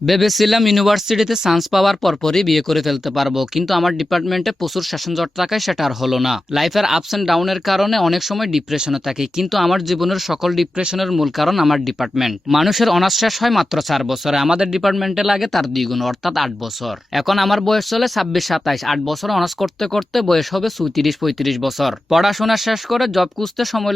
ভেবেছিলাম ইউনিভার্সিটিতে চান্স পাওয়ার পরপরই বিয়ে করে ফেলতে পারব, কিন্তু আমার ডিপার্টমেন্টে প্রচুর সেশন জট থাকায় সেটা আর হলো না। লাইফের আপস এন্ড ডাউনের কারণে অনেক সময় ডিপ্রেশনে থাকি, কিন্তু আমার জীবনের সকল ডিপ্রেশনের মূল কারণ আমার ডিপার্টমেন্ট মানুষের অনার্স শেষ হয় মাত্র চার বছরে, আমাদের ডিপার্টমেন্টে লাগে তার দ্বিগুণ, অর্থাৎ আট বছর। এখন আমার বয়স চলে ছাব্বিশ সাতাইশ, আট বছর অনার্স করতে করতে বয়স হবে চৌত্রিশ পঁয়ত্রিশ বছর। পড়াশোনা শেষ করে জব খুঁজতে সময়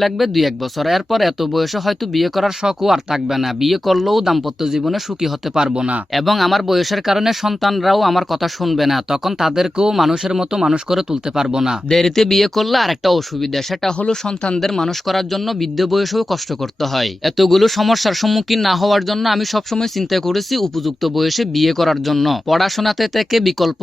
লাগবে দুই এক বছর, এরপর এত বয়সে হয়তো বিয়ে করার শখও আর থাকবে না, বিয়ে করলেও দাম্পত্য জীবনে সুখী হতে পারব না। এবং আমার বয়সের কারণে সন্তানরাও আমার কথা শুনবে না। তখন তাদেরকেও মানুষের মতো মানুষ করে তুলতে পারব না। দেরিতে বিয়ে করলে আরেকটা অসুবিধা, সেটা হলো সন্তানদের মানুষ করার জন্য বৃদ্ধ বয়সেও কষ্ট করতে হয়। এতগুলো সমস্যার সম্মুখীন না হওয়ার জন্য আমি সবসময় চিন্তা করেছি উপযুক্ত বয়সে বিয়ে করার জন্য। পড়াশোনাতে থেকে বিকল্প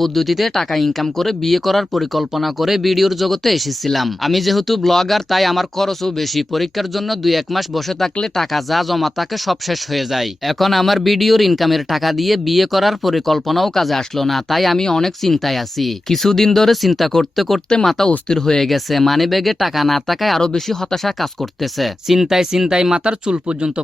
পদ্ধতিতে টাকা ইনকাম করে বিয়ে করার পরিকল্পনা করে ভিডিওর জগতে এসেছিলাম। আমি যেহেতু ব্লগার, তাই আমার খরচও বেশি। পরীক্ষার জন্য দুই এক মাস বসে থাকলে টাকা যা জমা থাকে সব শেষ হয়ে যায়। এখন আমার ভিডিওর ইনকামের টাকা দিয়ে বিয়ে করার পরিকল্পনাও কাজে আসলো না, তাই আমি অনেক চিন্তায় আছি। কিছুদিন ধরে চিন্তা করতে করতে মাথা অস্থির হয়ে গেছে মানে ব্যাগে টাকা না থাকায় আরও বেশি হতাশা কাজ করতেছে। চিন্তায় চিন্তায় মাথার চুল পর্যন্ত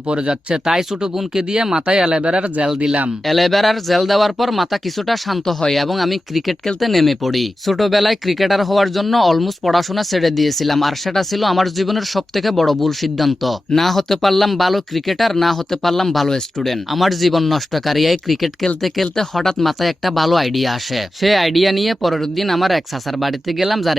পড়ে যাচ্ছে, তাই ছোট বোনকে দিয়ে মাথায় অ্যালোভেরার জেল দিলাম। অ্যালোভেরার জেল দেওয়ার পর মাথা কিছুটা শান্ত হয় এবং আমি ক্রিকেট খেলতে নেমে পড়ি। ছোটবেলায় ক্রিকেটার হওয়ার জন্য অলমোস্ট পড়াশোনা ছেড়ে দিয়েছিলাম, আর সেটা ছিল আমার জীবনের সব থেকে বড় ভুল সিদ্ধান্ত। না হতে পারলাম ভালো ক্রিকেটার, না হতে পারলাম ভালো স্টুডেন্ট। আমার জীবন নষ্টকারী এই ক্রিকেট খেলতে খেলতে হঠাৎ মাথায় একটা ভালো আইডিয়া আসে। সেই আইডিয়া নিয়ে পরের দিন আমার এক চাচার বাড়িতে গেলাম, যার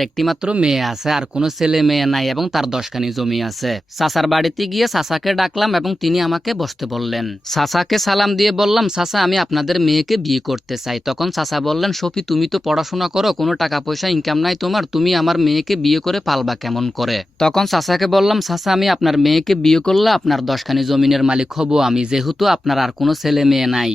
একটি মাত্র মেয়ে আছে আর কোনো ছেলে মেয়ে নাই এবং তার দশখানি জমি আছে। চাচার বাড়িতে গিয়ে চাচাকে ডাকলাম এবং তিনি আমাকে বসতে বললেন। চাচাকে সালাম দিয়ে বললাম, চাচা, আমি আপনাদের মেয়েকে বিয়ে করতে চাই। তখন চাচা বললেন, সফি, তুমি তো পড়াশোনা করো, কোনো টাকা পয়সা ইনকাম নাই তোমার, তুমি আমার মেয়েকে বিয়ে করে পালবা কেমন করে? তখন চাচাকে বললাম, চাচা, আমি আপনার মেয়েকে বিয়ে করলে আপনার দশখানি জমিনের মালিক হব আমি, যেহেতু আপনার আর কোনো ছেলে মেয়ে নাই।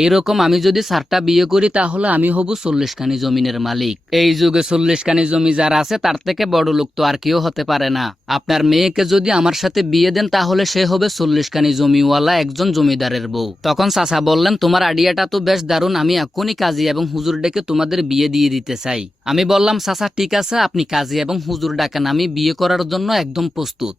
এইরকম আমি যদি সারটা বিয়ে করি, তাহলে আমি হব চল্লিশখানি জমিনের মালিক। এই যুগে চল্লিশখানি জমি যারা আছে, তার থেকে বড় লোক তো আর কেউ হতে পারে না। আপনার মেয়েকে যদি আমার সাথে বিয়ে দেন, তাহলে সে হবে চল্লিশখানি জমিওয়ালা, একজন জমিদারের বউ। তখন চাচা বললেন, তোমার আইডিয়াটা তো বেশ দারুণ, আমি এখনই কাজী এবং হুজুর ডেকে তোমাদের বিয়ে দিয়ে দিতে চাই। আমি বললাম, চাচা, ঠিক আছে, আপনি কাজী এবং হুজুর ডাকেন, আমি বিয়ে করার জন্য একদম প্রস্তুত।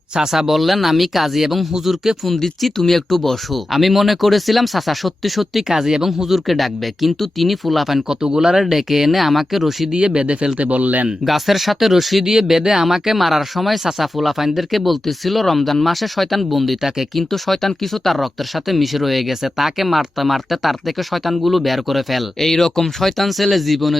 চাচা বললেন, আমি কাজী এবং হুজুরকে ফোন দিচ্ছি, তুমি একটু বসো। আমি মনে করেছিলাম, চাচা, সত্যি সত্যি কাজী এবং হুজুরকে ডাকবে, কিন্তু তিনি ফুলাফান কতগুলারে ডেকে এনে আমাকে রশি দিয়ে বেঁধে ফেলতে বললেন। গাছের সাথে রশি দিয়ে বেঁধে আমাকে মারার সময় চাচা ফুলাফাইনদেরকে বলতেছিল, রমজান মাসে শয়তান বন্দি থাকে, কিন্তু শয়তান কিছু তার রক্তের সাথে মিশে রয়ে গেছে, তাকে মারতে মারতে তার থেকে শয়তানগুলো বের করে ফেল। এই রকম শয়তান ছেলে জীবনে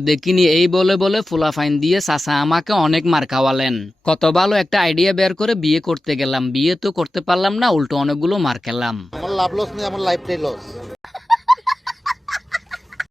দেখিনি, এই বলে বলে ফুলাফাইন দিয়ে চাচা আমাকে অনেক মার খাওয়ালেন। কত ভালো একটা আইডিয়া বের করে বিয়ে করতে গেলাম, বিয়ে তো করতে পারলাম না, উল্টো অনেকগুলো মার খেলাম। আমার লাভ লস নেই, আমার লাইফটাই লস।